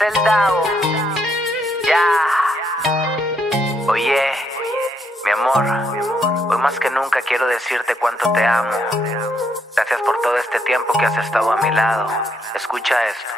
es el Dao. Ya. Oye, mi amor, hoy más que nunca quiero decirte cuánto te amo. Gracias por todo este tiempo que has estado a mi lado. Escucha esto.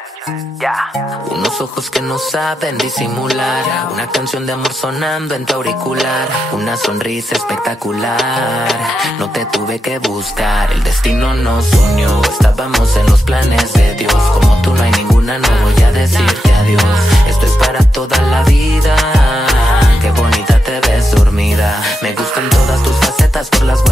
Ya. Unos ojos que no saben disimular. Una canción de amor sonando en tu auricular. Una sonrisa espectacular. No te tuve que buscar. El destino nos unió. Estábamos en los planes de Dios. Como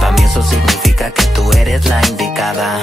Para mí eso significa que tú eres la indicada.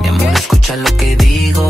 Mi amor, escucha lo que digo.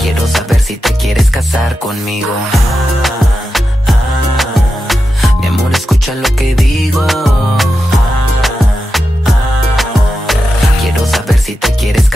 Quiero saber si te quieres casar conmigo.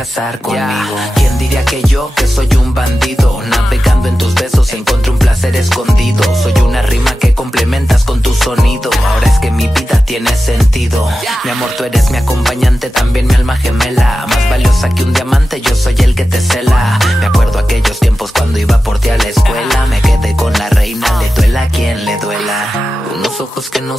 Casar conmigo. ¿Quién diría que yo, que soy un bandido? Navegando en tus besos encontré un placer escondido. Soy una rima que complementas con tu sonido. Ahora es que mi vida tiene sentido. Mi amor, tú eres mi acompañante, también mi alma gemela. Más valiosa que un diamante, yo soy el que te cela. Me acuerdo aquellos tiempos cuando iba por ti a la escuela. Me quedé con la reina, duela quien le duela. Unos ojos que no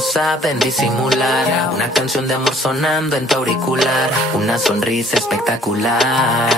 saben disimular. Una canción de amor sonando en tu auricular. Una sonrisa espectacular.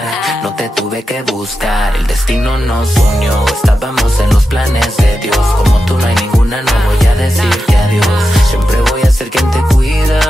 No te tuve que buscar, el destino nos unió. Estábamos en los planes de Dios. Como tú no hay ninguna, no voy a decirte adiós. Siempre voy a ser quien te cuida.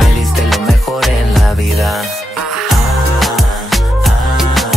Me diste lo mejor en la vida. Ah, ah.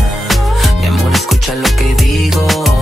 Mi amor, escucha lo que digo.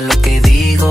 Lo que digo.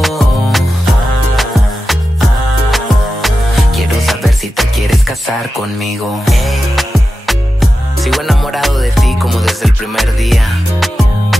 Quiero saber si te quieres casar conmigo. Sigo enamorado de ti como desde el primer día.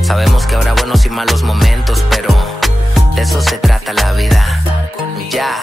Sabemos que habrá buenos y malos momentos, pero de eso se trata la vida. Ya.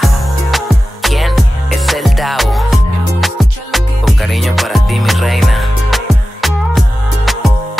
¿Quién es el Dao? Con cariño para ti, mi reina.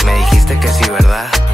Me dijiste que sí, ¿verdad?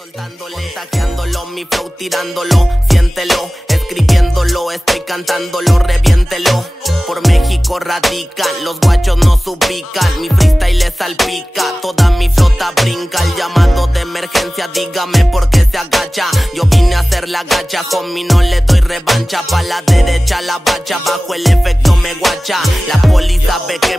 Voy soltándole, taqueándolo, mi flow tirándolo, siéntelo, escribiéndolo, estoy cantándolo, reviéntelo. Por México radican, los guachos no subican, mi freestyle le salpica, toda mi flota brinca, el llamado de emergencia, dígame por qué se agacha. Yo vine a hacer la gacha, homie, no le doy revancha, pa' la derecha la bacha, bajo el efecto me guacha. La poli sabe que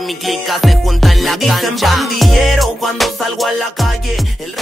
mi clica se junta en la Me dicen cancha. pandillero cuando salgo a la calle. El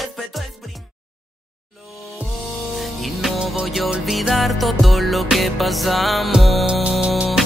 voy a olvidar todo lo que pasamos.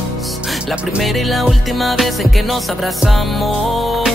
La primera y la última vez en que nos abrazamos.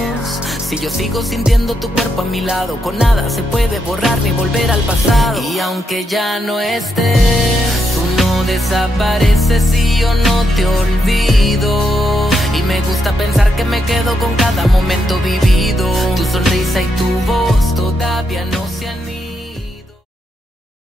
Si yo sigo sintiendo tu cuerpo a mi lado, con nada se puede borrar ni volver al pasado. Y aunque ya no estés, tú no desapareces y yo no te olvido. Y me gusta pensar que me quedo con cada momento vivido. Tu sonrisa y tu voz todavía no se han ido.